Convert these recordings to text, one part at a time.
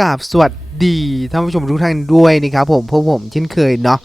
กราบสวัสดีท่านผู้ชมทุกท่านด้วยนะครับผมพวกผมเช่นเคยเนาะ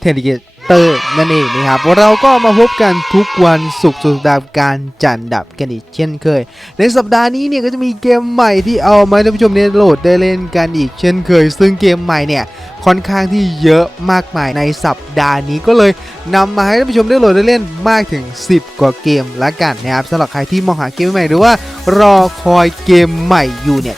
เทเลเก เตอร์นั่นเองนะครับเราก็มาพบกันทุกวันศุกร์สุดสัปดาห์การจันดับกันอีกเช่นเคย ในสัปดาห์นี้เนี่ยก็จะมีเกมใหม่ที่เอามาให้ท่านผู้ชมเนี่ยโหลดได้เล่นกันอีกเช่นเคย ซึ่งเกมใหม่เนี่ยค่อนข้างที่เยอะมากมายในสัปดาห์นี้ก็เลยนำมาให้ท่านผู้ชมได้โหลดได้เล่นมากถึง 10 กว่าเกมละกันนะครับสำหรับใครที่มองหาเกมใหม่หรือว่ารอคอยเกมใหม่อยู่เนี่ย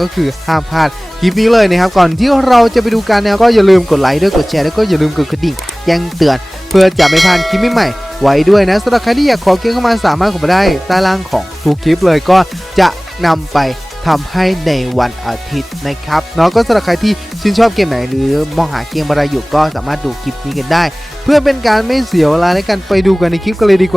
ก็คือห้ามพลาดคลิปนี้เลยนะครับก่อนที่เราจะไปดูกันเนี่ยก็อย่าลืมกดไลค์ด้วยกดแชร์แล้วก็อย่าลืมกดกระดิ่ง แจ้งเตือน เพื่อจะไม่พลาดคลิปใหม่ๆไว้ด้วยนะสำหรับใครที่อยากขอเกมเข้ามาสามารถกดมาได้ใต้ล่างของทุกคลิปเลยก็จะนำไปทำให้ในวันอาทิตย์นะครับเนาะก็สำหรับใครที่ชื่นชอบเกมไหน หรือมองหาเกมอะไรอยู่ก็สามารถดูคลิปนี้กันได้ เพื่อเป็นการไม่เสียเวลาในการไปดูกันในคลิปกันเลยดีก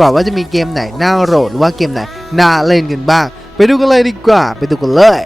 ว่า ว่าจะมีเกมไหนน่าโหลดหรือว่าเกมไหนน่าเล่นกันบ้าง ไปดูกันเลยดีกว่า ไปดูกันเลย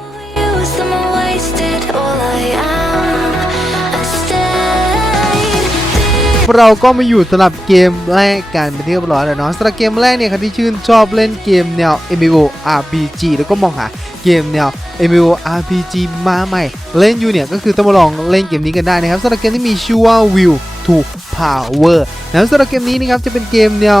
เราก็มาอยู่สำหรับเกมแรกกันเป็นที่เรียบร้อยแล้วเนาะสำหรับเกมแรกเนี่ยใครที่ชื่นชอบเล่นเกมแนว MMO RPG แล้วก็มองหาเกมแนว MMO RPG มาใหม่ เล่นอยู่เนี่ยก็คือต้องมาลองเล่นเกมนี้กันได้นะครับสำหรับเกมที่มีชื่อว่า Will to Power นะสำหรับเกมนี้นะครับจะเป็นเกมแนว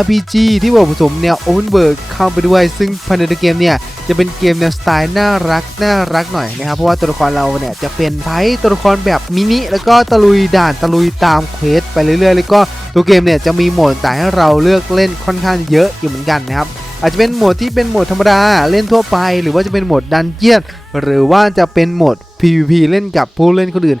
RPG ที่ผสมแนว Open World เข้าไปด้วย ซึ่งภายในเกมเนี่ยจะเป็นเกมแนวสไตล์น่ารักน่ารักหน่อยนะครับ เพราะว่าตัวละครเราเนี่ยจะเป็นไทป์ตัวละครแบบมินิแล้วก็ตะลุยด่านตะลุยตามเควสไปเรื่อยๆ แล้วก็ตัวเกมเนี่ยจะมีโหมดต่างให้เราเลือกเล่นค่อนข้างเยอะอยู่เหมือนกันนะครับอาจจะเป็นโหมดที่เป็นโหมดธรรมดาเล่นทั่วไป หรือว่าจะเป็นโหมดดันเจียนหรือว่าจะเป็นโหมด PVP เล่นกับผู้เล่นคนอื่น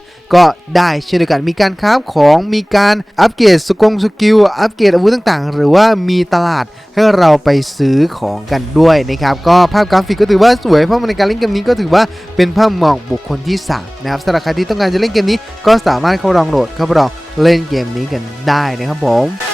ก็ได้เช่นเดียวกันมีการค้าของมีการอัปเกรดสกงสกิลอัปเกรดอาวุธต่างๆ หรือว่ามีตลาดให้เราไปซื้อของกันด้วยนะครับก็ภาพกราฟิกก็ถือว่าสวยเพราะในการเล่นเกมนี้ก็ถือว่าเป็นภาพมองบุคคลที่สามนะครับสำหรับใครที่ต้องการจะเล่นเกมนี้ก็สามารถเข้าลองโหลดเข้าไปลองเล่นเกมนี้กันได้นะครับผม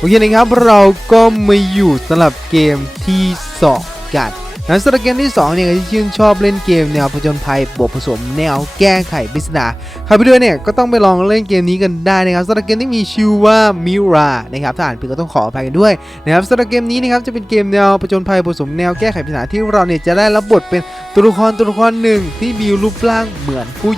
โอเคนะครับเราก็มาอยู่สำหรับเกมที่ 2 กันนะสำหรับเกมที่2เนี่ยใครที่ชื่นชอบเล่นเกมแนวผจญภัยบวกผสมแนวแก้ไขปริศนาใครไปด้วยเนี่ยก็ต้องไปลองเล่นเกมนี้กันได้นะครับสำหรับเกมที่มีชื่อว่ามิรานะครับถ้าอ่านผิดก็ต้องขออภัยกันด้วยนะครับสำหรับเกมนี้นะครับจะเป็นเกมแนวผจญภัยผสมแนวแก้ไขปริศนาที่เราเนี่ยจะได้รับบทเป็นตัวละครตัวละครหนึ่งที่มีรูปร่างเหมือนผู้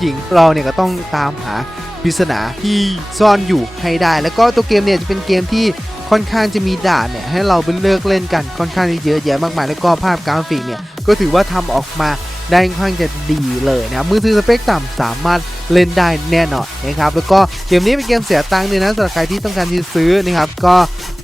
หญิงเราเนี่ยก็ต้องตามหาปริศนาที่ซ่อนอยู่ให้ได้ แล้วก็ตัวเกมเนี่ยจะเป็นเกมที่ ค่อนข้างจะมีด่านเนี่ยให้เราไปเลือกเล่นกันค่อนข้างที่เยอะแยะมากมายแล้วก็ภาพกราฟิกเนี่ยก็ถือว่าทำออกมาได้ค่อนข้างจะดีเลยนะครับมือถือสเปคต่ำสามารถเล่นได้แน่นอนนะครับแล้วก็เกมนี้เป็นเกมเสียตังค์เลยนะสำหรับใครที่ต้องการที่ซื้อนะครับก็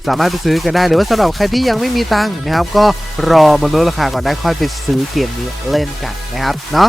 สามารถไปซื้อกันได้หรือว่าสำหรับใครที่ยังไม่มีตังค์นะครับ ก็รอมาลดราคาก่อนได้ค่อยไปซื้อเกมนี้เล่นกันนะครับเนาะ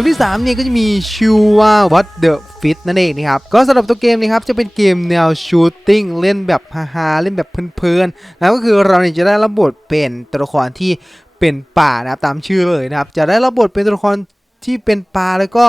มที่3นี่ก็จะมีชื่อว่า What the Fit นั่นเองนะครับ ก็สำหรับตัวเกมนะครับจะเป็นเกมแนว Shooting เล่นแบบฮาๆเล่นแบบเพลินๆนะก็คือเราเนี่ยจะได้รับบทเป็นตัวละครที่เป็นป่านะครับตามชื่อเลยนะครับจะได้รับบทเป็นตัวละครที่เป็นป่าแล้วก็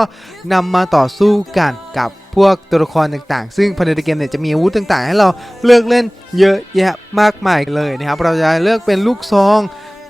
นำมาต่อสู้กันกับพวกตัวละครต่างๆ ซึ่งภายในเกมเนี่ยจะมีอาวุธต่างๆ ให้เราเลือกเล่นเยอะแยะมากมายเลยนะครับ เราจะเลือกเป็นลูกซอง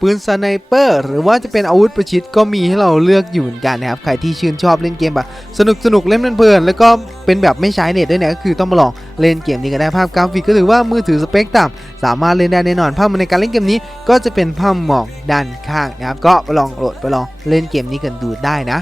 ปืนสไนเปอร์หรือว่าจะเป็นอาวุธประชิดก็มีให้เราเลือกอยู่เหมือนกันนะครับใครที่ชื่นชอบเล่นเกมแบบสนุกสนุกเล่นเพลินแล้วก็เป็นแบบไม่ใช้เน็ตด้วยเนี่ยก็คือต้องมาลองเล่นเกมนี้กันได้ภาพกราฟิกก็ถือว่ามือถือสเปคต่ำสามารถเล่นได้แน่นอนภาพในการเล่นเกมนี้ ก็จะเป็นภาพหมอกด้านข้างนะครับก็ลองโหลดไปลองเล่นเกมนี้กันดูได้นะ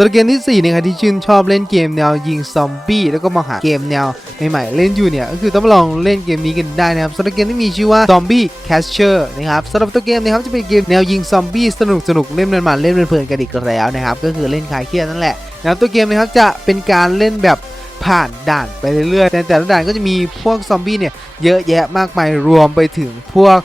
สำหรับเกมที่ 4 นะครับที่ชื่นชอบเล่นเกมแนวยิงซอมบี้แล้วก็มองหาเกมแนวใหม่ๆเล่นอยู่เนี่ยก็คือต้องลองเล่นเกมนี้กันได้นะครับสำหรับเกมที่มีชื่อว่า Zombie Catcher นะครับสำหรับตัวเกมนะครับจะเป็นเกมแนวยิงซอมบี้สนุกสนุกเล่นมันๆเล่นเพลินๆกันอีกแล้วนะครับก็คือเล่นคลายเครียดนั่นแหละนะครับตัวเกมนะครับจะเป็นการเล่นแบบผ่านด่านไปเรื่อยๆแต่แต่ละด่านก็จะมีพวกซอมบี้เนี่ยเยอะแยะมากมายรวมไปถึงพวก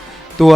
ตัว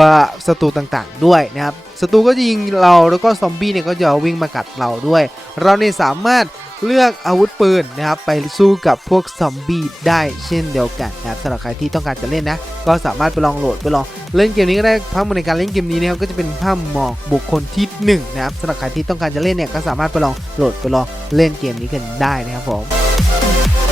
ศัตรูต่างๆ ด้วยนะครับศัตรูก็จะยิงเราแล้วก็ซอมบี้เนี่ยก็จะวิ่งมากัดเราด้วย เราเนี่ยสามารถเลือกอาวุธปืนนะครับไปสู้กับพวกซอมบี้ได้เช่นเดียวกันนะครับสำหรับใครที่ต้องการจะเล่นนะ ก็สามารถไปลองโหลดไปลองเล่นเกมนี้ก็ได้ภาพมุมในการเล่นเกมนี้นะครับก็จะเป็นภาพมองบุคคลที่หนึ่งนะครับสำหรับใครที่ต้องการจะเล่นเนี่ยก็สามารถไปลองโหลดไปลองเล่นเกมนี้กันได้นะครับผม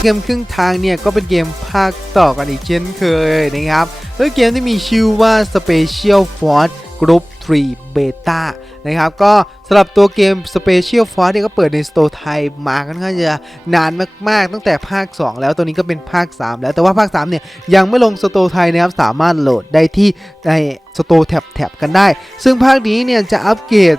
เกมครึ่งทางเนี่ยก็เป็นเกมภาคต่อกันอีกเช่นเคยนะครับโดยเกมที่มีชื่อว่า Special Force Group 3 Beta นะครับก็สำหรับตัวเกม Special Force เนี่ยก็เปิดในสโตร์ไทยมาค่อนข้างจะนานมาก ๆ ตั้งแต่ภาค 2 แล้วตัวนี้ก็เป็นภาค 3 แล้วแต่ว่าภาค 3 เนี่ย ยังไม่ลงสโตร์ไทยนะครับ สามารถโหลดได้ที่ในสโตร์แท็บๆกันได้ ซึ่งภาคนี้เนี่ยจะอัปเกรด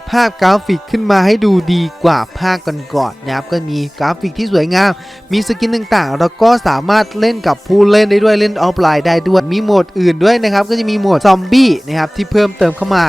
ภาพกราฟิกขึ้นมาให้ดูดีกว่าภาคก่อนๆนะครับ ก็มีกราฟิกที่สวยงาม มีสกินต่างๆ แล้วก็สามารถเล่นกับผู้เล่นได้ด้วยเล่นออฟไลน์ได้ด้วย มีโหมดอื่นด้วยนะครับ ก็จะมีโหมดซอมบี้นะครับที่เพิ่มเติมเข้ามา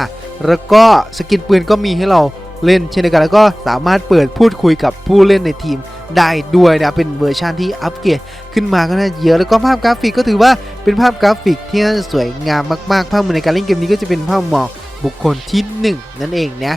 แล้วก็สกินปืนก็มีให้เราเล่นเช่นเดียวกันแล้วก็สามารถเปิดพูดคุยกับผู้เล่นในทีมได้ด้วยนะเป็นเวอร์ชันที่อัปเกรดขึ้นมาก็น่าจะเยอะแล้วก็ภาพกราฟิกก็ถือว่าเป็นภาพกราฟิกที่น่าจะสวยงามมากๆภาพมือในการเล่นเกมนี้ก็จะเป็นภาพมองบุคคลที่หนึ่งนั่นเองนะ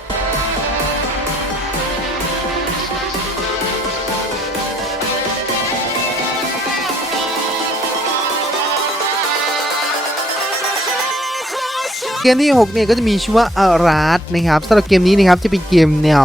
เกมที่ 6 เนี่ยก็จะมีชื่อว่าอาราสนะครับสำหรับเกมนี้นะครับจะเป็นเกมแนว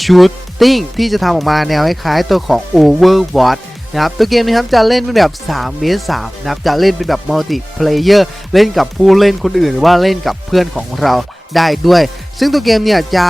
ชูตติ้งที่จะทำออกมาแนวคล้ายๆตัวของ Overwatch นะครับตัวเกมนะครับจะเล่นเป็นแบบ3 v 3นะครับจะเล่นเป็นแบบมัลติเพลเยอร์เล่นกับผู้เล่นคนอื่น หรือว่าเล่นกับเพื่อนของเราได้ด้วย ซึ่งตัวเกมเนี่ยจะ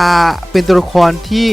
เป็นตัวละครที่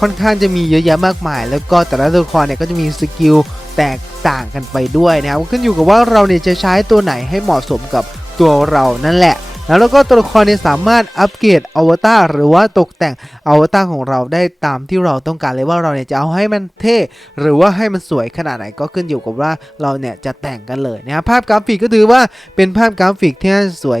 ค่อนข้างจะมีเยอะแยะมากมาย แล้วก็แต่ละตัวละครเนี่ยก็จะมีสกิลแตกต่างกันไปด้วยนะครับขึ้นอยู่กับว่าเราเนี่ยจะใช้ตัวไหนให้เหมาะสมกับตัวเรานั่นแหละ แล้วก็ตัวละครเนี่ยสามารถอัปเกรดอวตารหรือว่าตกแต่งอวตารของเราได้ตามที่เราต้องการเลยว่าเราเนี่ยจะเอาให้มันเท่หรือว่าให้มันสวยขนาดไหนก็ขึ้นอยู่กับว่าเราเนี่ยจะแต่งกันเลยนะครับภาพกราฟิกก็ถือว่าเป็นภาพกราฟิกที่น่าสวย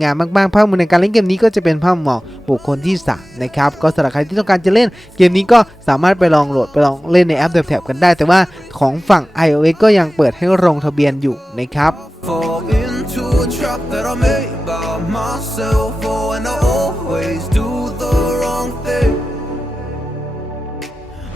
งามมากๆภาพมุมในการเล่นเกมนี้ก็จะเป็นภาพหมองบุคคลที่สามนะครับก็สำหรับใครที่ต้องการจะเล่นเกมนี้ก็สามารถไปลองโหลดไปลองเล่นในแอปแถบๆกันได้ แต่ว่าของฝั่ง iOS ก็ยังเปิดให้ลงทะเบียนอยู่นะครับ a trap that I made by myself. Oh, and I always do the wrong thing.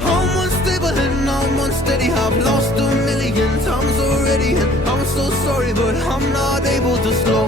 I'm unstable and I'm unsteady. I've lost a million times already, and I'm so sorry, but I'm not able to slow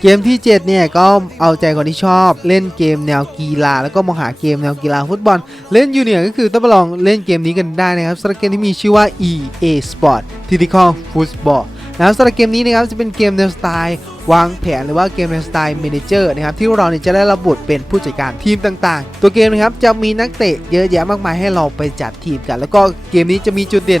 เกมที่ 7 เนี่ยก็เอาใจคนที่ชอบเล่นเกมแนวกีฬา แล้วก็มองหาเกมแนวกีฬาฟุตบอล เล่นอยู่เนี่ยก็คือต้องไปลองเล่นเกมนี้กันได้นะครับสำหรับเกมที่มีชื่อว่า EA Sport Tactical Football นะครับสำหรับเกมนี้นะครับจะเป็นเกมแนวสไตล์วางแผนหรือว่าเกมในสไตล์เมนเจอร์นะครับที่เราเนี่ยจะได้รับบทเป็นผู้จัดการทีมต่างๆ ตัวเกมนะครับจะมีนักเตะเยอะแยะมากมายให้เราไปจัดทีมกัน แล้วก็เกมนี้จะมีจุดเด่น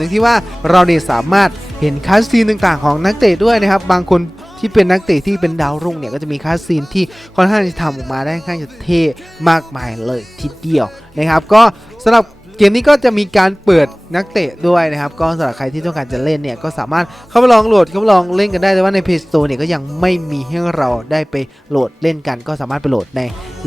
ตรงที่ว่าเราเนี่ยสามารถเห็นคัสซีนต่างๆ ของนักเตะด้วยนะครับบางคน ที่เป็นนักเตะที่เป็นดาวรุ่งเนี่ยก็จะมีคัสซีนที่ค่อนข้างจะทำออกมาได้ค่อนข้างจะเท่มากมายเลยทีเดียวนะครับ ก็สำหรับเกมนี้ก็จะมีการเปิดนักเตะด้วยนะครับ ก็สำหรับใครที่ต้องการจะเล่นเนี่ยก็สามารถเข้าไปลองโหลดเข้าไปลองเล่นกันได้แต่ว่าใน Play Store เนี่ยก็ยังไม่มีให้เราได้ไปโหลดเล่นกัน ก็สามารถไปโหลดใน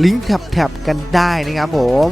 ลิงก์แท็บๆกันได้นะครับผม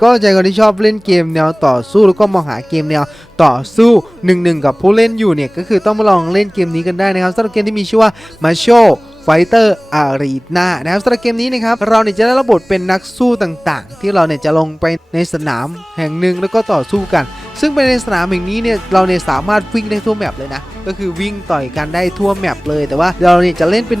ก็ใจคนที่ชอบเล่นเกมแนวต่อสู้แล้วก็มองหาเกมแนวต่อสู้หนึ่งหนึ่งกับผู้เล่นอยู่เนี่ย ก็คือต้องมาลองเล่นเกมนี้กันได้นะครับสำหรับเกมที่มีชื่อว่า m a c h o Fighter Arena นะครับสำหรับเกมนี้นะครับเราเนี่ยจะได้รับบทเป็นนักสู้ต่างๆ ที่เราเนี่ยจะลงไปในสนามแห่งหนึ่งแล้วก็ต่อสู้กัน ซึ่งไปในสนามแห่งนี้เนี่ยเราเนี่ยสามารถวิ่งได้ทั่วแมปเลยนะ ก็คือวิ่งต่อยกันได้ทั่วแมปเลย แต่ว่าเราเนี่ยจะเล่นเป็น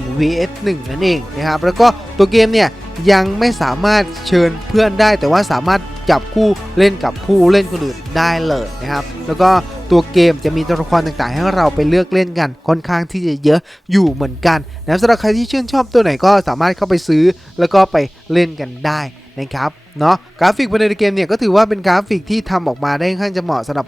1 vs 1 นั่นเองนะครับ แล้วก็ตัวเกมเนี่ยยังไม่สามารถเชิญเพื่อนได้ แต่ว่าสามารถจับคู่เล่นกับผู้เล่นคนอื่นได้เลยนะครับ แล้วก็ตัวเกมจะมีตัวละครต่างๆ ให้เราไปเลือกเล่นกันค่อนข้างที่จะเยอะอยู่เหมือนกันนะครับสำหรับใครที่ชื่นชอบตัวไหนก็สามารถเข้าไปซื้อ แล้วก็ไปเล่นกันได้ นะครับเนาะกราฟิกภายในเกมเนี่ยก็ถือว่าเป็นกราฟิกที่ทำออกมาได้ค่อนข้างจะเหมาะสำหรับ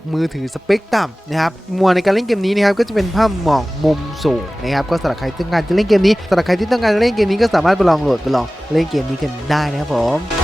มือถือสเปคต่ำนะครับมัวในการเล่นเกมนี้นะครับก็จะเป็นภาพมองมุมสูงนะครับก็สำหรับใครที่ต้องการจะเล่นเกมนี้สำหรับใครที่ต้องการเล่นเกมนี้ก็สามารถไปลองโหลดไปลองเล่นเกมนี้กันได้นะครับผม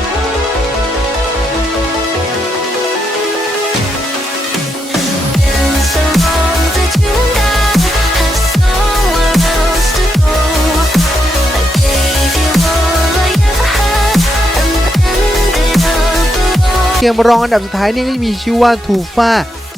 เกมรองอันดับสุดท้ายเนี่ยก็จะมีชื่อว่าทูฟา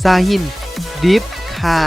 ซาฮินดิฟคา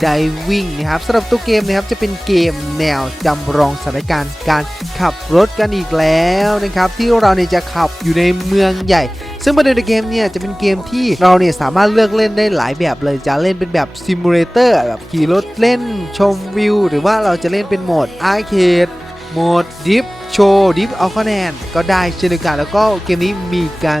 ไดวิ่งนะครับสำหรับตัวเกมนะครับจะเป็นเกมแนวจำลองสถานการณ์การขับรถกันอีกแล้วนะครับที่เราเนี่ยจะขับอยู่ในเมืองใหญ่ ซึ่งประเด็นในเกมเนี่ยจะเป็นเกมที่เราเนี่ยสามารถเลือกเล่นได้หลายแบบเลยจะเล่นเป็นแบบซิมูเลเตอร์แบบขี่รถเล่นชมวิว หรือว่าเราจะเล่นเป็นโหมดอาร์เคดโหมดดิฟ โชว์ดิฟเอาคะแนนก็ได้เช่นเดียวกันแล้วก็เกมนี้มีการ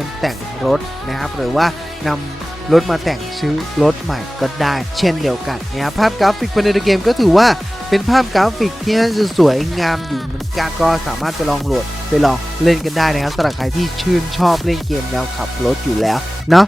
แต่งรถนะครับ หรือว่านำรถมาแต่งซื้อรถใหม่ก็ได้ เช่นเดียวกันนะครับภาพกราฟิกภายในเกมก็ถือว่าเป็นภาพกราฟิกที่น่าจะสวยงามอยู่เหมือนกันก็สามารถไปลองโหลดไปลองเล่นกันได้นะครับสำหรับใครที่ชื่นชอบเล่นเกมแนวขับรถอยู่แล้วเนาะ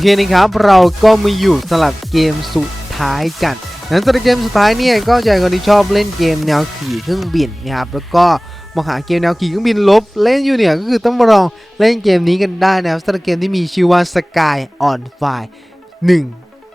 เคนะครับเราก็มาอยู่สลับเกมสุดท้ายกันนั้นสำหรับเกมสุดท้ายเนี่ยก็ใจคนที่ชอบเล่นเกมแนวขี่เครื่องบินนะครับแล้วก็มาหาเกมแนวขี่เครื่องบินลบเล่นอยู่เนี่ยก็คือต้องมาลองเล่นเกมนี้กันได้นะครับสำหรับเกมที่มีชื่อว่า Sky on Fire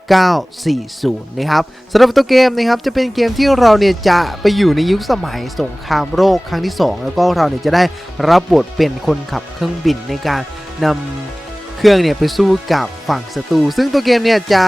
1940 นะครับสำหรับตัวเกมนะครับจะเป็นเกมที่เราเนี่ยจะไปอยู่ในยุคสมัยสงครามโลกครั้งที่ 2 แล้วก็เราเนี่ยจะได้รับบทเป็นคนขับเครื่องบินในการนำ เครื่องเนี่ยไปสู้กับฝั่งศัตรูซึ่งตัวเกมเนี่ยจะ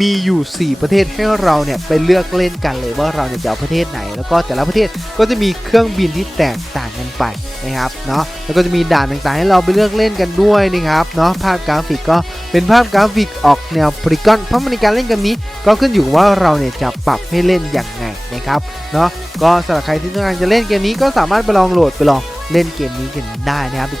มีอยู่ 4 ประเทศให้เราเนี่ยไปเลือกเล่นกันเลยว่าเราเนี่ยจะเอาประเทศไหน แล้วก็แต่ละประเทศก็จะมีเครื่องบินที่แตกต่างกันไปนะครับเนาะแล้วก็จะมีด่านต่างๆ ให้เราไปเลือกเล่นกันด้วยนะครับเนาะภาพกราฟิกก็เป็นภาพกราฟิกออกแนวโพลีกอนเพราะมันในการเล่นเกมนี้ ก็ขึ้นอยู่ว่าเราเนี่ยจะปรับให้เล่นอย่างไงนะครับเนาะก็สำหรับใครที่ต้องการจะเล่นเกมนี้ก็สามารถไปลองโหลดไปลอง เล่นเกมนี้กันได้นะครับเป็น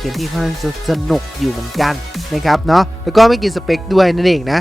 เกมที่ค่อนข้างสนุกอยู่เหมือนกันนะครับเนาะแล้วก็ไม่กินสเปคด้วยนั่นเองนะ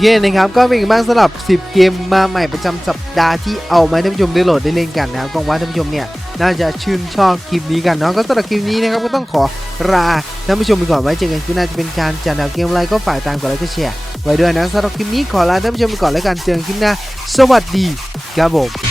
เคนะครับก็เป็นอีกบ้างสำหรับ 10 เกมมาใหม่ประจำสัปดาห์ที่เอามาให้ท่านผู้ชมได้โหลดได้เล่นกันนะครับก็วังว่าท่านผู้ชมเนี่ยน่าจะชื่นชอบคลิปนี้กันเนาะก็สำหรับคลิปนี้นะครับก็ต้องขอลาท่านผู้ชมไปก่อนไว้เจอกันคลิปหน้าจะเป็นการจัดแนวเกมอะไรก็ฝ่ายตามกดไลค์ก็แชร์ไว้ด้วยนะสำหรับคลิปนี้ขอลาท่านผู้ชมไปก่อนแล้วกันเจอกันคลิปหน้าสวัสดีครับผม